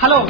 Hello,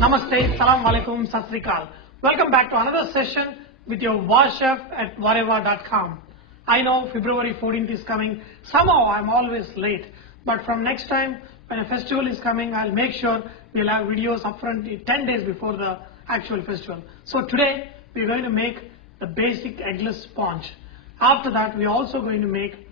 Namaste, Salam Alaikum, Welcome back to another session with your Vah Chef at vahrehvah.com. I know February 14th is coming. Somehow I'm always late. But from next time, when a festival is coming, I'll make sure we'll have videos upfront 10 days before the actual festival. So today, we're going to make the basic eggless sponge. After that, we're also going to make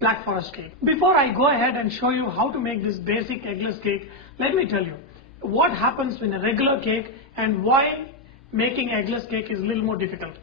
black forest cake. Before I go ahead and show you how to make this basic eggless cake, let me tell you what happens in a regular cake and why making eggless cake is a little more difficult.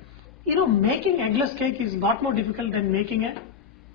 You know, making eggless cake is lot more difficult than making a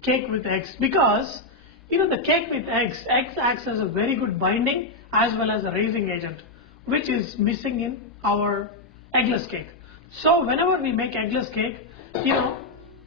cake with eggs because, you know, the cake with eggs, eggs acts as a very good binding as well as a raising agent, which is missing in our eggless cake. So whenever we make eggless cake, you know,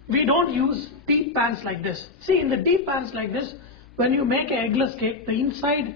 we don't use deep pans like this. See, in the deep pans like this, when you make an eggless cake, the inside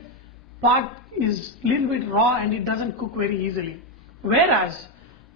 part is little bit raw and it doesn't cook very easily. Whereas,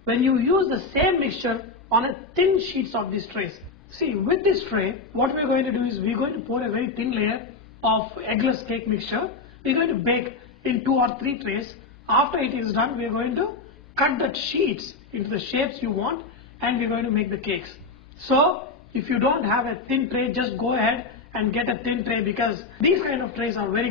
when you use the same mixture on a thin sheets of these trays, see, with this tray, what we're going to do is we're going to pour a very thin layer of eggless cake mixture. We're going to bake in two or three trays. After it is done, we're going to cut the sheets into the shapes you want and we're going to make the cakes. So if you don't have a thin tray, just go ahead and get a thin tray because these kind of trays are very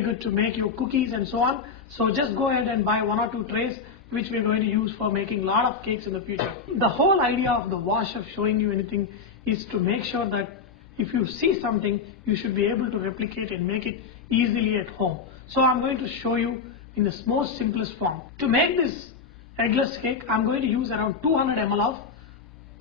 good to make your cookies and so on. So just go ahead and buy one or two trays which we're going to use for making a lot of cakes in the future. The whole idea of the Vah Chef showing you anything is to make sure that if you see something, you should be able to replicate and make it easily at home. So I'm going to show you in the most simplest form. To make this eggless cake, I'm going to use around 200 ml of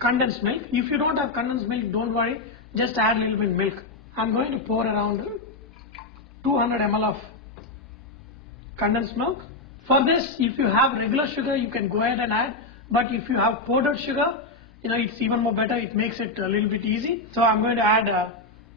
condensed milk. If you don't have condensed milk, don't worry, just add a little bit milk. I'm going to pour around 200 ml of condensed milk. For this, if you have regular sugar, you can go ahead and add. But if you have powdered sugar, you know, it's even more better. It makes it a little bit easy. So I'm going to add uh,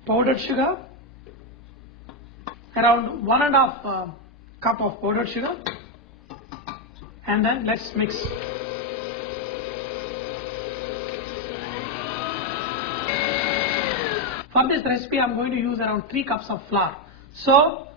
powdered sugar, around one and a half uh, cup of powdered sugar. And then let's mix. For this recipe, I'm going to use around 3 cups of flour. So,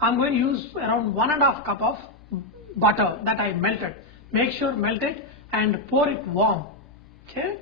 I'm going to use around one and a half cup of butter that I melted. Make sure melt it and pour it warm. Okay?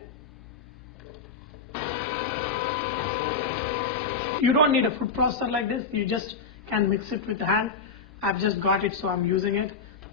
You don't need a food processor like this. You just can mix it with the hand. I've just got it, so I'm using it.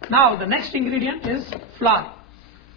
Now, the next ingredient is flour.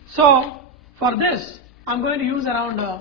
So, for this, I'm going to use around uh,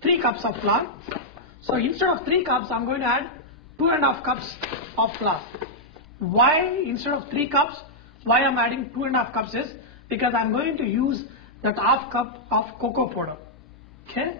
3 cups of flour. So instead of 3 cups, I'm going to add 2 and a half cups of flour. Why instead of 3 cups, why I'm adding 2 and a half cups is because I'm going to use that half cup of cocoa powder. Okay.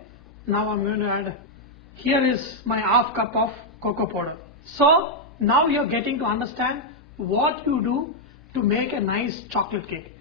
Now I'm going to add, here is my half cup of cocoa powder. So now you're getting to understand what you do to make a nice chocolate cake.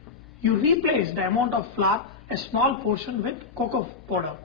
You replace the amount of flour, a small portion with cocoa powder.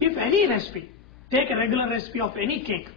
If any recipe Take a regular recipe of any cake.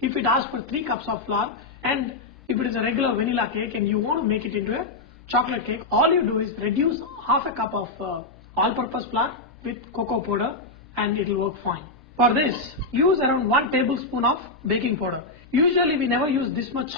If it asks for 3 cups of flour and if it is a regular vanilla cake and you want to make it into a chocolate cake, all you do is reduce half a cup of uh, all-purpose flour with cocoa powder and it will work fine. For this, use around 1 tablespoon of baking powder. Usually we never use this much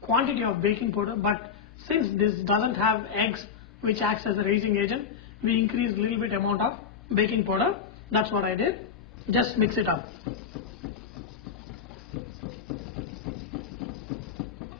quantity of baking powder but since this doesn't have eggs which acts as a raising agent, we increase a little bit amount of baking powder. That's what I did. Just mix it up.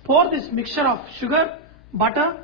Pour this mixture of sugar, butter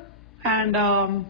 and um,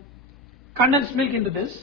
condensed milk into this.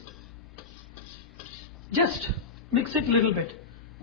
Just mix it a little bit.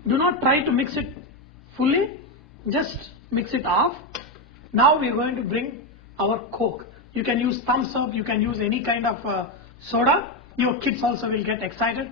Do not try to mix it fully. Just mix it off. Now we are going to bring our Coke. You can use Thums Up, you can use any kind of uh, soda. Your kids also will get excited.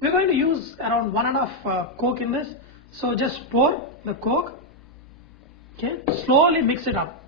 We're going to use around one and a half uh, coke in this. So just pour the coke. Okay, slowly mix it up.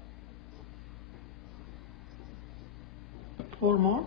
Pour more.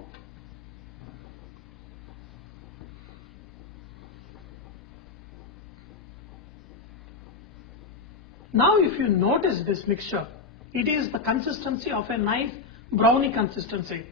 Now if you notice this mixture, it is the consistency of a nice brownie consistency.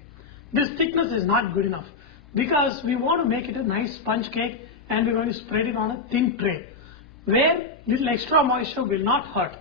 This thickness is not good enough because we want to make it a nice sponge cake and we're going to spread it on a thin tray. where little extra moisture will not hurt.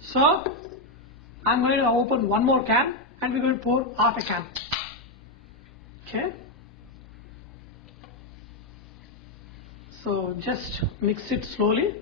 So I'm going to open one more can and we're going to pour half a can. Okay. So just mix it slowly.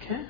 Okay.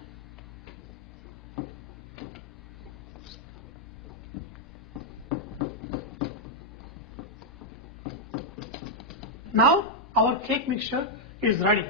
Now our cake mixture is ready.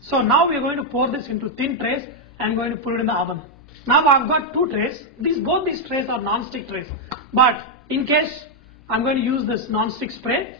So now we are going to pour this into thin trays and going to put it in the oven. Now I've got two trays. These both these trays are non-stick trays. But in case I'm going to use this non-stick spray,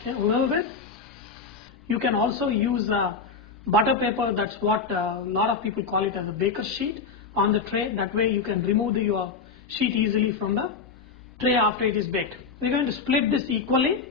okay, a little bit. You can also use uh, butter paper. That's what uh, a lot of people call it as a baker's sheet on the tray. That way you can remove the, your sheet easily from the tray after it is baked. We're going to split this equally.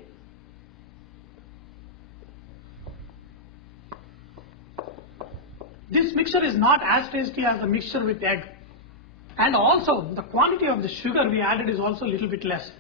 This mixture is not as tasty as the mixture with egg. And also the quantity of the sugar we added is also a little bit less.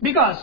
Because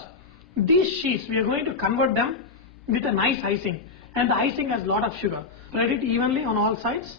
these sheets we are going to convert them with a nice icing and the icing has a lot of sugar. Spread it evenly on all sides.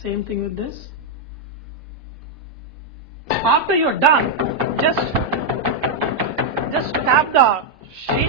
Same thing with this. After you're done, just just tap the sheet.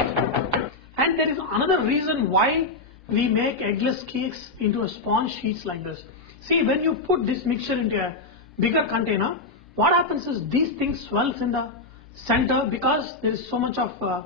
And there is another reason why we make eggless cakes into a sponge sheets like this. See, when you put this mixture into a bigger container, what happens is these things swells in the center because there is so much of uh,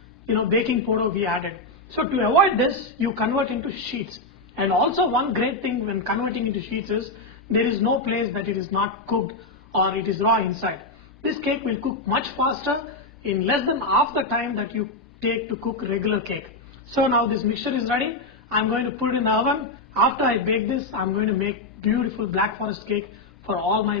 you know baking powder we added. So to avoid this, you convert into sheets. And also one great thing when converting into sheets is there is no place that it is not cooked or it is raw inside. This cake will cook much faster in less than half the time that you take to cook regular cake. So now this mixture is ready. I'm going to put it in the oven. After I bake this, I'm going to make beautiful black forest cake for all my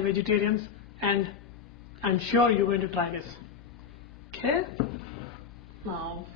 vegetarians and I'm sure you're going to try this. Okay? Now,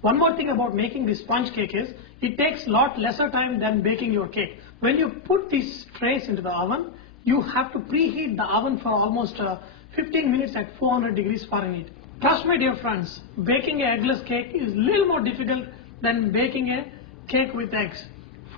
one more thing about making this sponge cake is it takes a lot lesser time than baking your cake. When you put these trays into the oven, you have to preheat the oven for almost uh, 15 minutes at 400 degrees Fahrenheit. Trust me dear friends, baking eggless cake is a little more difficult than baking a cake with eggs.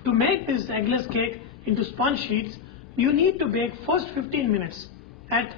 To make this eggless cake into sponge sheets, you need to bake first 15 minutes at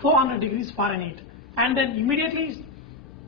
400 degrees Fahrenheit and then immediately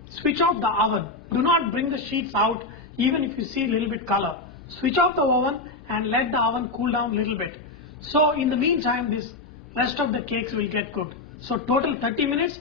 switch off the oven. Do not bring the sheets out even if you see a little bit color. Switch off the oven and let the oven cool down a little bit. So in the meantime, this rest of the cakes will get cooked. So total 30 minutes.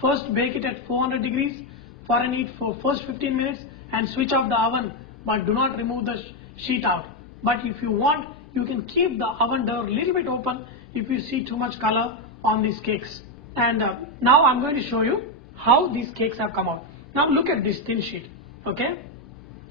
First bake it at 400 degrees Fahrenheit for first 15 minutes and switch off the oven but do not remove the sheet out. But if you want, you can keep the oven door a little bit open if you see too much color on these cakes. And uh, now I'm going to show you how these cakes have come out. Now look at this thin sheet. Okay.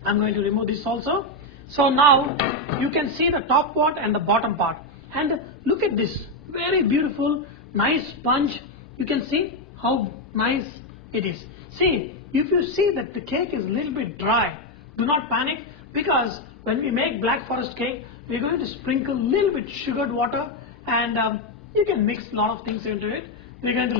I'm going to remove this also. So now you can see the top part and the bottom part. And look at this very beautiful, nice sponge. You can see how nice it is. See, if you see that the cake is a little bit dry, do not panic because when we make black forest cake, we're going to sprinkle a little bit sugared water and um, you can mix a lot of things into it. We're going to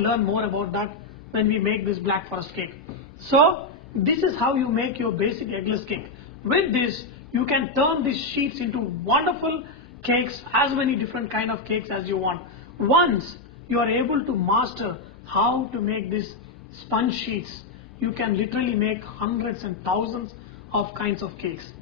learn more about that when we make this black forest cake. So this is how you make your basic eggless cake. With this, you can turn these sheets into wonderful cakes, as many different kind of cakes as you want. Once you are able to master how to make these sponge sheets, you can literally make hundreds and thousands of kinds of cakes.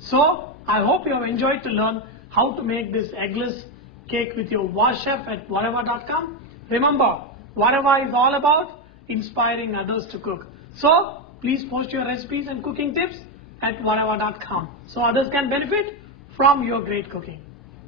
So I hope you have enjoyed to learn how to make this eggless cake with your chef at vahrehvah.com. Remember, Vahrehvah is all about inspiring others to cook. So please post your recipes and cooking tips at vahrehvah.com so others can benefit from your great cooking.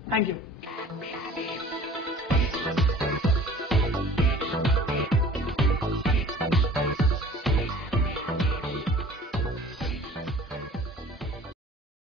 Thank you.